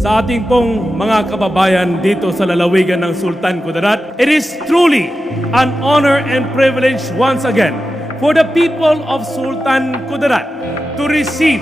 sa ating pong mga kababayan dito sa lalawigan ng Sultan Kudarat. It is truly an honor and privilege once again for the people of Sultan Kudarat to receive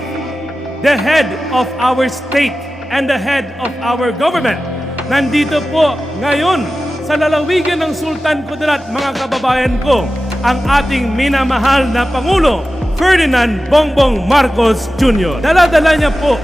the head of our state and the head of our government. Nandito po ngayon sa lalawigan ng Sultan Kudarat, mga kababayan ko, ang ating minamahal na Pangulo, Ferdinand Bongbong Marcos Jr. Daladala niya po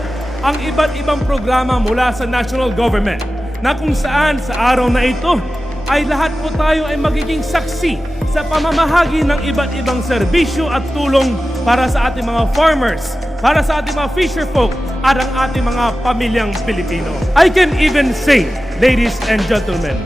ang iba't ibang programa mula sa national government na kung saan sa araw na ito ay lahat po tayo ay magiging saksi sa pamamahagi ng iba't ibang serbisyo at tulong para sa ating mga farmers, para sa ating mga fisherfolk at ang ating mga pamilyang Pilipino. I can even say, ladies and gentlemen,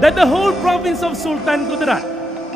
that the whole province of Sultan Kudarat,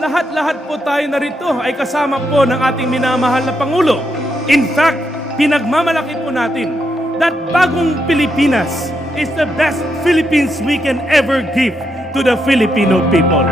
lahat-lahat po tayo narito ay kasama po ng ating minamahal na Pangulo. In fact, pinagmamalaki po natin that bagong Pilipinas is the best Philippines we can ever give to the Filipino people.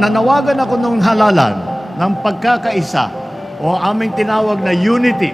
Nanawagan ako nung halalan ng pagkakaisa o aming tinawag na unity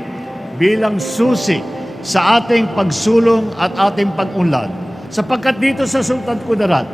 bilang susi sa ating pagsulong at ating pag-unlad. Sapagkat dito sa Sultan Kudarat,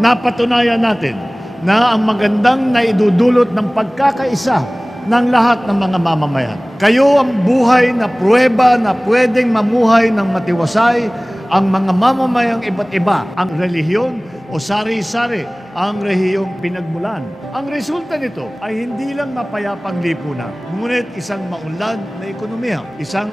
napatunayan natin na ang magandang naidudulot ng pagkakaisa ng lahat ng mga mamamayan. Kayo ang buhay na pruweba na pwedeng mamuhay ng matiwasay ang mga mamamayang iba't iba, ang relihiyon o sari-sari ang rehiyong pinagmulan. Ang resulta nito ay hindi lang mapayapang lipunan, ngunit isang maunlad na ekonomiya, isang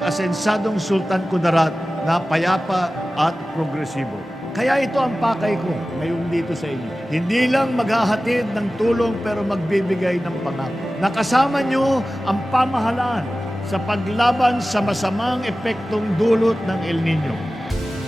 asensadong Sultan Kudarat na payapa at progresibo. Kaya ito ang pakay ko ngayon dito sa inyo. Hindi lang maghahatid ng tulong pero magbibigay ng pangako. Nakasama nyo ang pamahalaan sa paglaban sa masamang epektong dulot ng El Nino.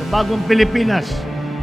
Sa bagong Pilipinas,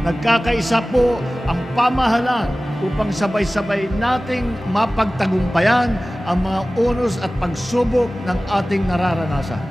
nagkakaisa po ang pamahalaan upang sabay-sabay nating mapagtagumpayan ang mga unos at pagsubok ng ating nararanasan.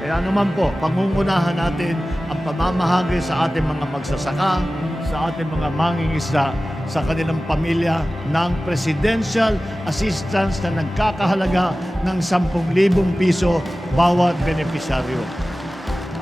Kaya naman po, pangungunahan natin ang pamamahagi sa ating mga magsasaka, sa ating mga mangingisda, sa kanilang pamilya ng presidential assistance na nagkakahalaga ng 10,000 piso bawat benepisyaryo.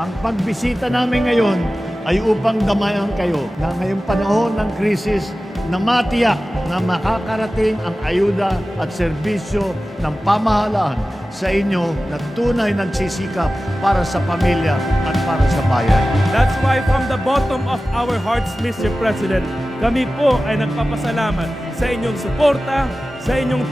Ang pagbisita namin ngayon ay upang damayan kayo na ngayong panahon ng krisis na matiyak na makakarating ang ayuda at serbisyo ng pamahalaan sa inyo na tunay nagsisikap para sa pamilya at para sa bayan. That's why from the bottom of our hearts, Mr. President, kami po ay nagpapasalamat sa inyong suporta, sa inyong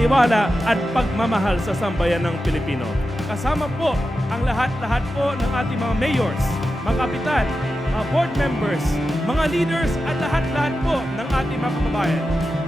tiwala at pagmamahal sa sambayan ng Pilipino. Kasama po ang lahat-lahat po ng ating mga mayors, mga kapitan, mga board members, mga leaders at lahat-lahat po ng ating mga kababayan.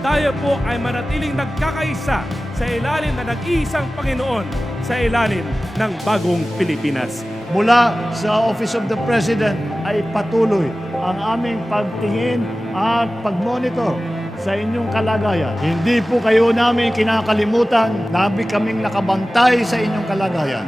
Tayo po ay manatiling nagkakaisa sa ilalim na nag-iisang Panginoon sa ilalim ng bagong Pilipinas. Mula sa Office of the President ay patuloy ang aming pagtingin at pagmonitor sa inyong kalagayan. Hindi po kayo namin kinakalimutan, nabi kaming nakabantay sa inyong kalagayan.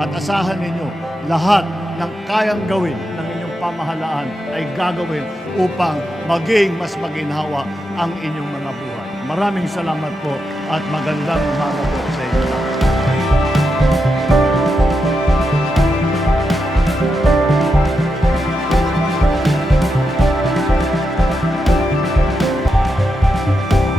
At asahan ninyo, lahat ng kayang gawin ng inyong pamahalaan ay gagawin upang maging mas maginhawa ang inyong mga buhay. Maraming salamat po at magandang umaga po sa inyo.